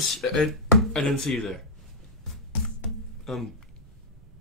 Oh, sh- I, I didn't see you there. Um,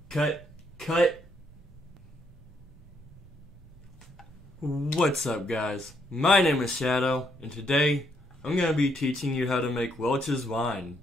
cut, cut. What's up, guys? My name is Shadow, and today I'm gonna be teaching you how to make Welch's wine.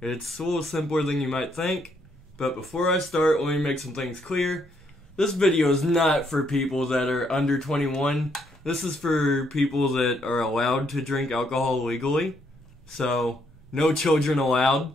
It's a little simpler than you might think, but before I start, let me make some things clear. This video is not for people that are under 21. This is for people that are allowed to drink alcohol legally. So, no children allowed.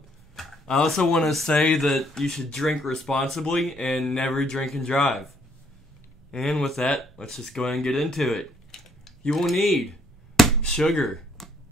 I also want to say that you should drink responsibly and never drink and drive. And with that, let's just go ahead and get into it. You will need sugar.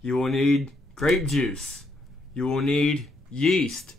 You will need grape juice. You will need yeast.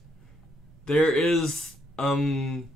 There is, um,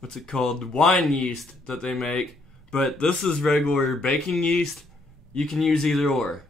what's it called? Wine yeast that they make, but this is regular baking yeast. You can use either or.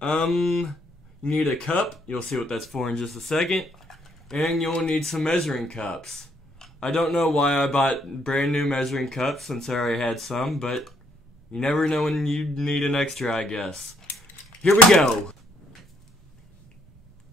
Um, you need a cup. You'll see what that's for in just a second. And you'll need some measuring cups. I don't know why I bought brand new measuring cups since I already had some, but you never know when you need an extra, I guess. Here we go.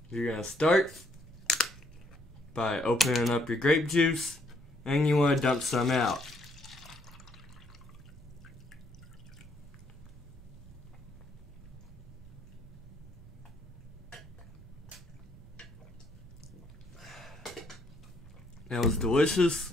You're gonna start by opening up your grape juice, and you want to dump some out. That was delicious.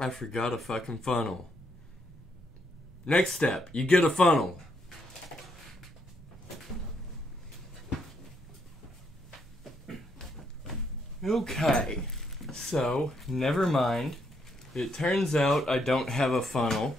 I forgot a fucking funnel. Next step, you get a funnel. Okay, so never mind. It turns out I don't have a funnel.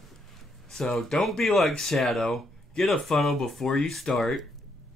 So don't be like Shadow. Get a funnel before you start.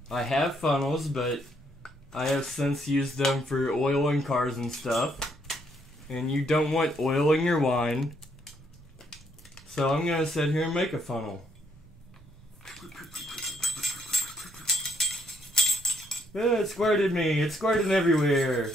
I have funnels, but I have since used them for oiling cars and stuff. And you don't want oil in your wine. So I'm gonna sit here and make a funnel. Ah, it squirted me. It's squirting everywhere.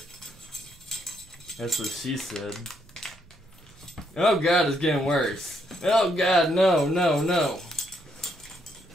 That's what she said. Oh god, it's getting worse. Oh god, no, no, no.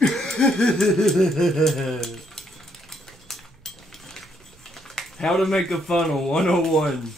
How to make a funnel 101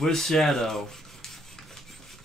with Shadow.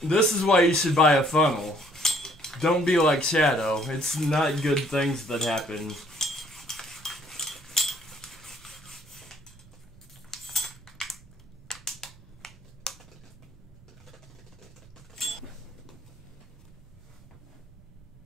This is why you should buy a funnel. Don't be like Shadow. It's not good things that happen.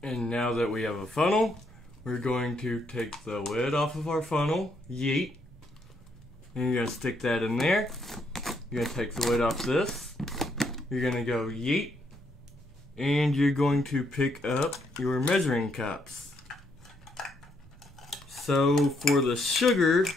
And now that we have a funnel, we're going to take the lid off of our funnel. Yeet. And you're going to stick that in there. You're to take the lid off this. You're to go yeet. And you're going to pick up your measuring cups. So for the sugar,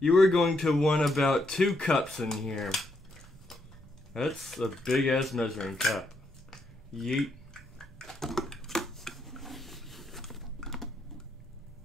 you are going to want about two cups in here. That's a big ass measuring cup. Yeet.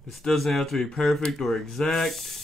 This doesn't have to be perfect or exact.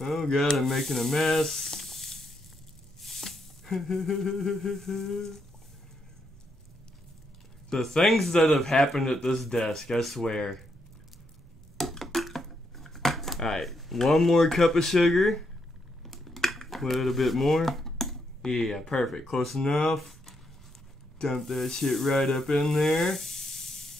Oh god, I'm making a mess. the things that have happened at this desk, I swear. Alright, one more cup of sugar. A little bit more. Yeah, perfect. Close enough. Dump that shit right up in there.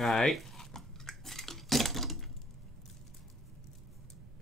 Alright.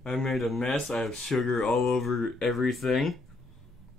I made a mess. I have sugar all over everything.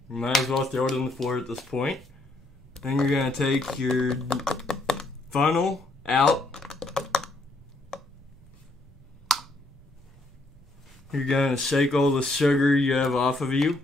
Might as well throw it on the floor at this point. Then you're to take your funnel out. You're to shake all the sugar you have off of you.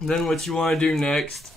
then what you want to do next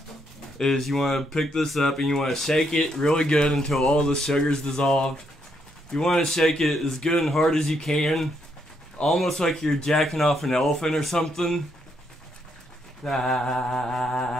is you want to pick this up and you want to shake it really good until all the sugar's dissolved. You want to shake it as good and hard as you can, almost like you're jacking off an elephant or something. Ah.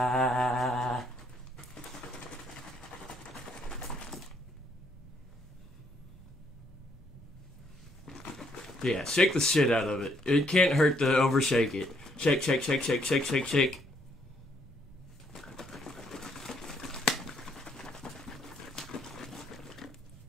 Yeah, shake the shit out of it. It can't hurt to overshake it. Shake, shake, shake, shake, shake, shake, shake.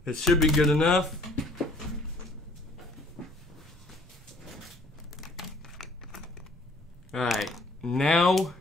It should be good enough. Alright, now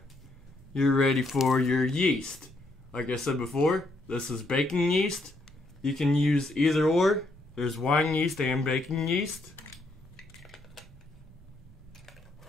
you're ready for your yeast. Like I said before, this is baking yeast. You can use either or. There's wine yeast and baking yeast.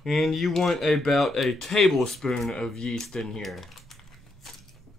And you want about a tablespoon of yeast in here.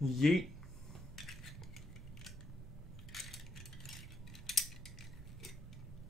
Yeet.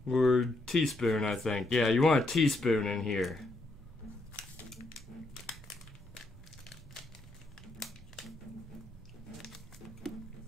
Or teaspoon, I think. Yeah, you want a teaspoon in here.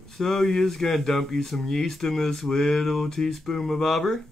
So you're just gonna dump you some yeast in this little teaspoon of bobber.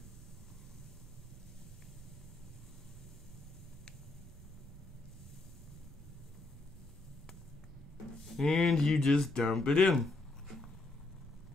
And you just dump it in.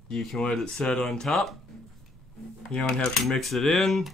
You can let it set on top. You don't have to mix it in.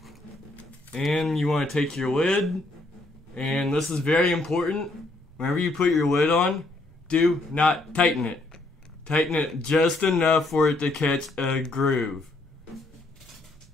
And you want to take your lid. And this is very important. Whenever you put your lid on, do not tighten it. Tighten it just enough for it to catch a groove.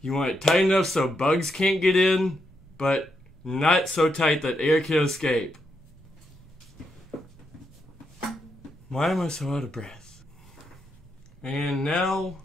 You want it tight enough so bugs can't get in, but not so tight that air can escape. Why am I so out of breath? And now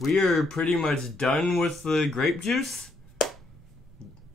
we are pretty much done with the grape juice.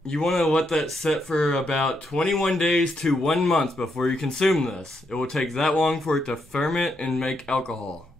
You want to let that sit for about 21 days to one month before you consume this. It will take that long for it to ferment and make alcohol.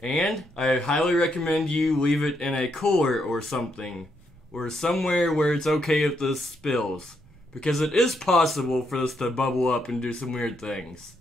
And I highly recommend you leave it in a cooler or something, or somewhere where it's okay if this spills, because it is possible for this to bubble up and do some weird things.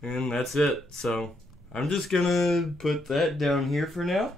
And that's it. So I'm just gonna put that down here for now.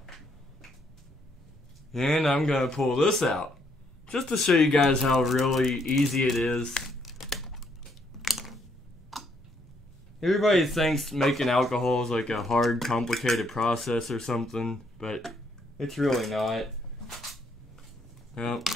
And I'm gonna pull this out. Just to show you guys how really easy it is. Everybody thinks making alcohol is like a hard, complicated process or something, but it's really not. Yep.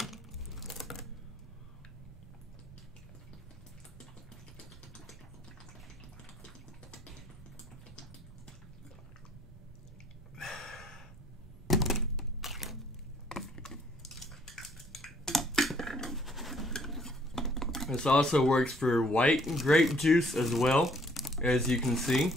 This also works for white grape juice as well, as you can see.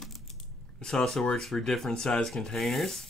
This also works for different size containers.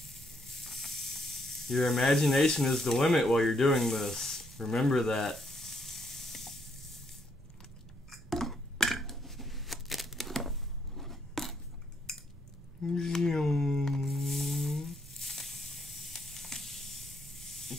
Your imagination is the limit while you're doing this. Remember that.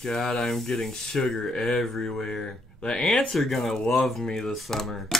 God, I'm getting sugar everywhere. The ants are gonna love me this summer.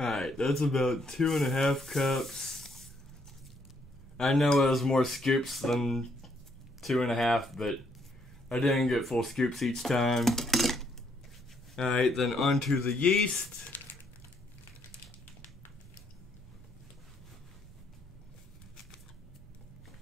Alright, that's about two and a half cups. I know it was more scoops than two and a half, but I didn't get full scoops each time. Alright, then onto the yeast.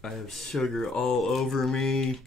I have sugar all over me.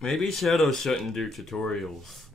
Maybe Shadow shouldn't do tutorials.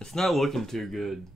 It's not looking too good.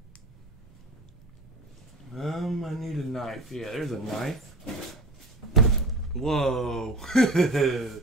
Um, I need a knife. Yeah, there's a knife. Whoa.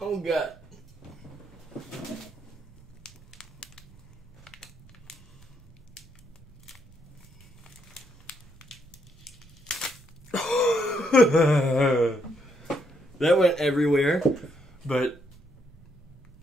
oh god. that went everywhere, but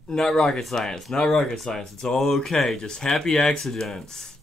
not rocket science. Not rocket science. It's all okay. Just happy accidents.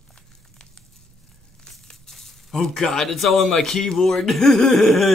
Oh god, it's all on my keyboard.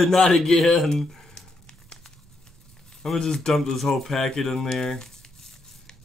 not again. I'm gonna just dump this whole packet in there.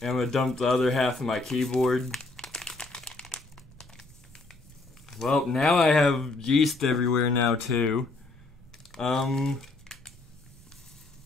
And I'm gonna dump the other half of my keyboard. Well, now I have yeast everywhere now too. Um,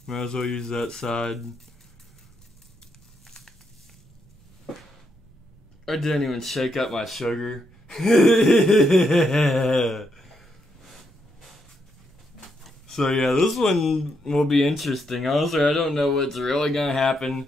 might as well use that side. I didn't even shake up my sugar. So yeah, this one will be interesting. Honestly, I don't know what's really gonna happen.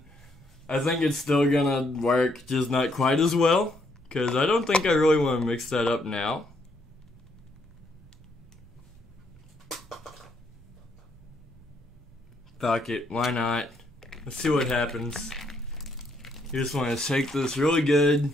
I think it's still gonna work, just not quite as well. Cause I don't think I really want to mix that up now. Fuck it, why not? Let's see what happens. You just want to shake this really good.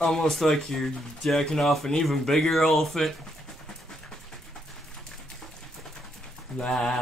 Almost like you're jacking off an even bigger elephant. Nah.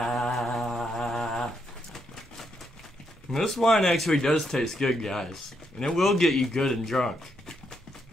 This wine actually does taste good, guys. And it will get you good and drunk.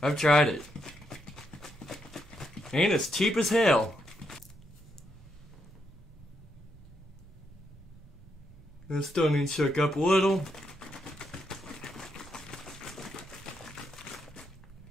I've tried it. And it's cheap as hell. It still needs shook up a little.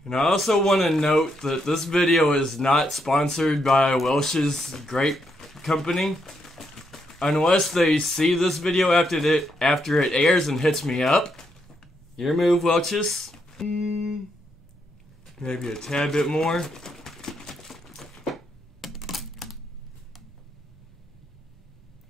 And I also want to note that this video is not sponsored by Welch's Grape Company. Unless they see this video after it after it airs and hits me up. Your move, Welch's. Mm, maybe a tad bit more.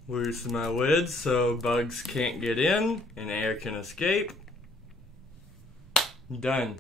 Loosen my lid so bugs can't get in and air can escape. Done.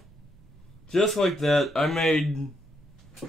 Just like that, I made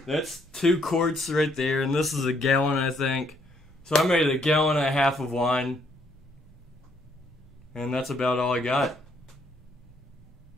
that's two quarts right there, and this is a gallon, I think. So I made a gallon and a half of wine. And that's about all I got.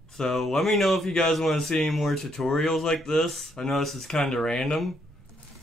So let me know if you guys want to see any more tutorials like this. I know this is kind of random.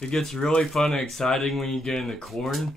It gets really fun and exciting when you get into corn.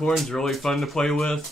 Corn's really fun to play with.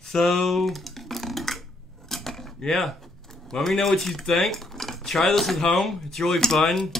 So, yeah. Let me know what you think. Try this at home. It's really fun.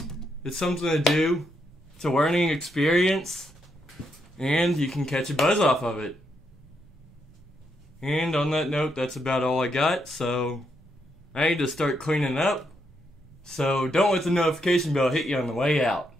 It's something to do. It's a learning experience and you can catch a buzz off of it. And on that note, that's about all I got. So I need to start cleaning up. So don't let the notification bell hit you on the way out.